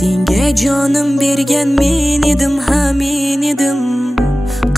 senga jonim bergan men edim ha men edim.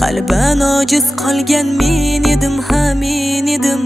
Qalban ojiz qolgan men edim ha men edim.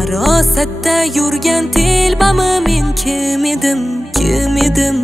Arosatda yurgan telbami men kim edim kim edim?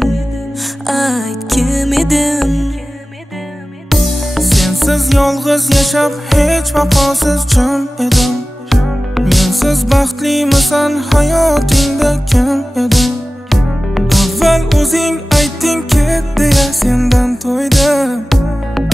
Ayt kim edim? Sensiz yolg'iz yashab hech vafosiz jim edim. Mensiz baxtlimisan hayot o'zing aytding ket deya sendan to'ydim.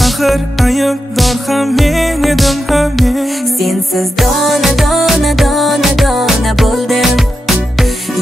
Axir aybdor ham men edim ha men. Sensiz dona dona dona dona bo'ldim.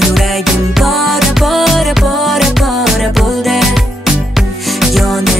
Yuragim pora pora pora pora bo'ldi. Yona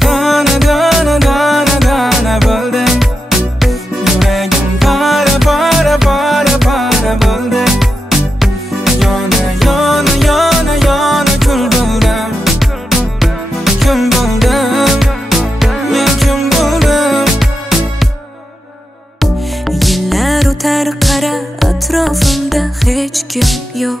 yillar o'tar qara atrofimda hech kim yo'q.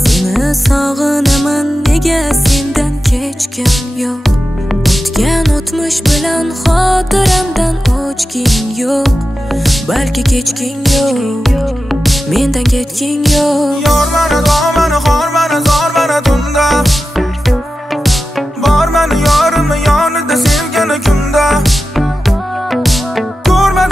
Seni sog'inaman nega sendan kechkim yo'q? O'tgan o'tmish bilan xotiramdan o'chging yo'q? Balki kechging yo'q mendan ketging yo'q. Yor mani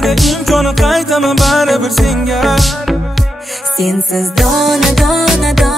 bo'lsada imkoni qaytaman baribir senga. Sensiz dona dona dona.